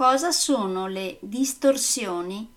Cosa sono le distorsioni?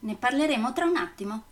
Ne parleremo tra un attimo.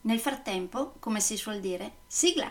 Nel frattempo, come si suol dire, sigla!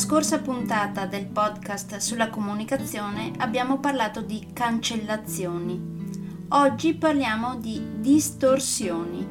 Scorsa puntata del podcast sulla comunicazione abbiamo parlato di cancellazioni. Oggi parliamo di distorsioni.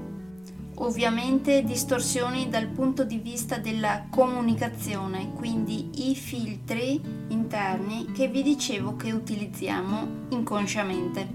Ovviamente distorsioni dal punto di vista della comunicazione, quindi i filtri interni che vi dicevo che utilizziamo inconsciamente.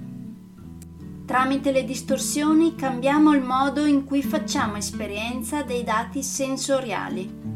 Tramite le distorsioni cambiamo il modo in cui facciamo esperienza dei dati sensoriali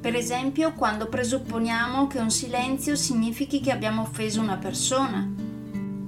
per esempio quando presupponiamo che un silenzio significhi che abbiamo offeso una persona,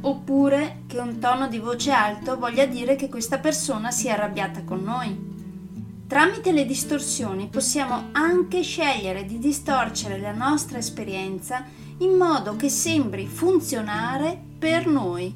oppure che un tono di voce alto voglia dire che questa persona si è arrabbiata con noi. Tramite le distorsioni possiamo anche scegliere di distorcere la nostra esperienza in modo che sembri funzionare per noi.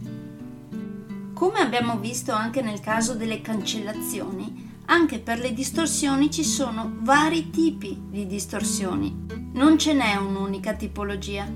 Come abbiamo visto anche nel caso delle cancellazioni, anche per le distorsioni ci sono vari tipi di distorsioni, non ce n'è un'unica tipologia.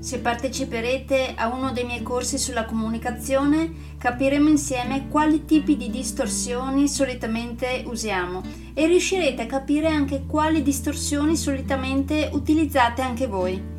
Se parteciperete a uno dei miei corsi sulla comunicazione, capiremo insieme quali tipi di distorsioni solitamente usiamo e riuscirete a capire anche quali distorsioni solitamente utilizzate anche voi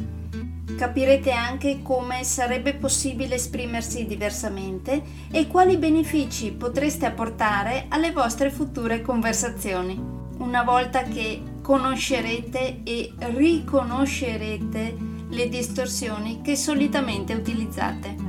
capirete anche come sarebbe possibile esprimersi diversamente e quali benefici potreste apportare alle vostre future conversazioni. Una volta che conoscerete e riconoscerete le distorsioni che solitamente utilizzate.